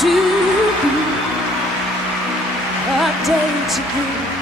to be a day to give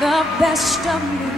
the best of me.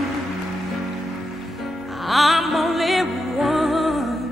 I'm only one,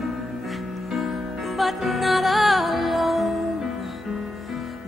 but not alone.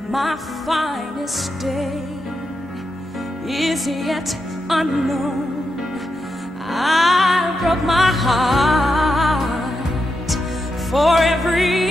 My finest day is yet unknown. I broke my heart for every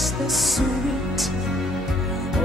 taste the sweet.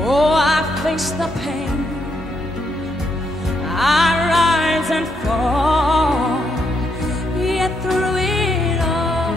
Oh, I face the pain. I rise and fall, yet through it all,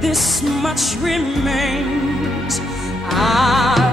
this much remains. I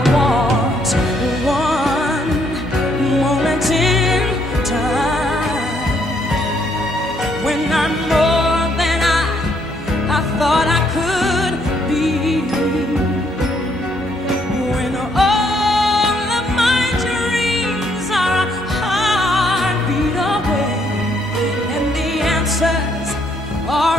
When oh.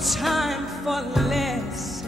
Time for less.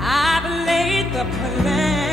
I've laid the plan.